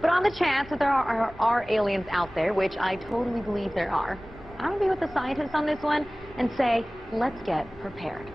But on the chance that there are, are, are aliens out there, which I totally believe there are, I'm going to be with the scientists on this one and say, let's get prepared.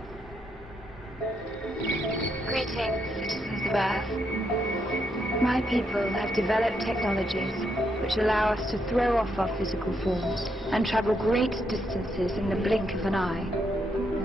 Greetings, citizens of Earth. My people have developed technologies which allow us to throw off our physical forms and travel great distances in the blink of an eye.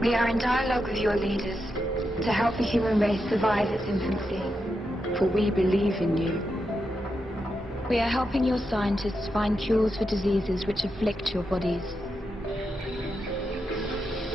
We are in dialogue with your leaders to help the human race survive its infancy, for we believe in you. We are helping your scientists find cures for diseases which afflict your bodies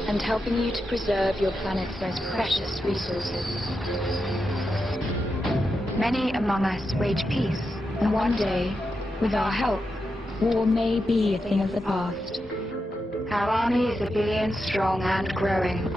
and helping you to preserve your planet's most precious resources. Many among us wage peace, and one day, with our help, war may be a thing of the past. Our army is a billion strong and growing.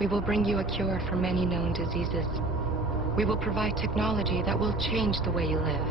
We will bring you a cure for many known diseases. We will provide technology that will change the way you live.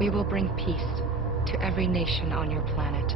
We will bring peace to every nation on your planet.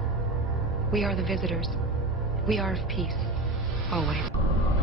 We are the visitors. We are of peace, always.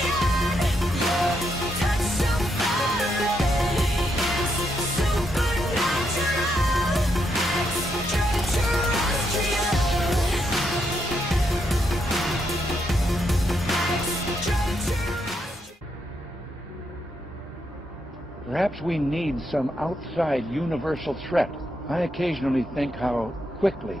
Perhaps we need some outside universal threat. I occasionally think how quickly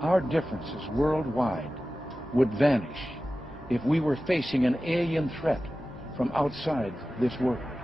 our differences worldwide would vanish if we were facing an alien threat from outside this world.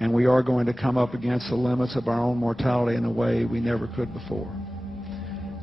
And we are going to come up against the limits of our own mortality in a way we never could before.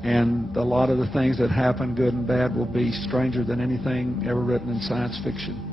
And a lot of the things that happen, good and bad, will be stranger than anything ever written in science fiction.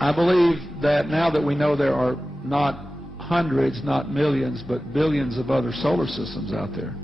I believe that now that we know there are not hundreds, not millions, but billions of other solar systems out there,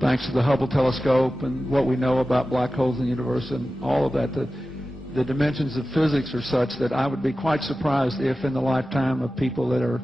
thanks to the Hubble telescope and what we know about black holes in the universe and all of that, the, the dimensions of physics are such that I would be quite surprised if in the lifetime of people that are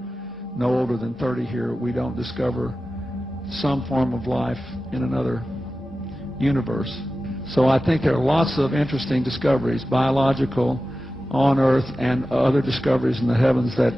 no older than 30 here, we don't discover some form of life in another universe. So I think there are lots of interesting discoveries, biological, on Earth, and other discoveries in the heavens that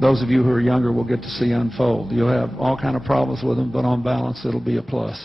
those of you who are younger will get to see unfold. You'll have all kind of problems with them, but on balance, it'll be a plus.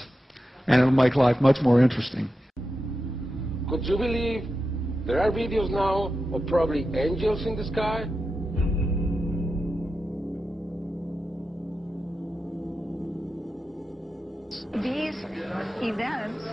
And it'll make life much more interesting. Could you believe there are videos now of probably angels in the sky? These events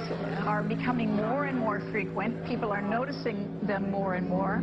are becoming more and more frequent. People are noticing them more and more.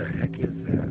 the heck is that?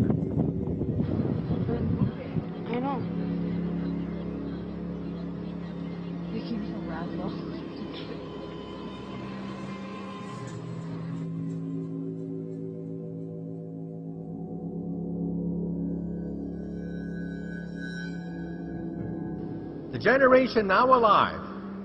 The generation now alive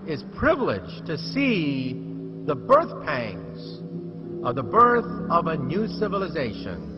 is privileged to see the birth pangs of the birth of a new civilization.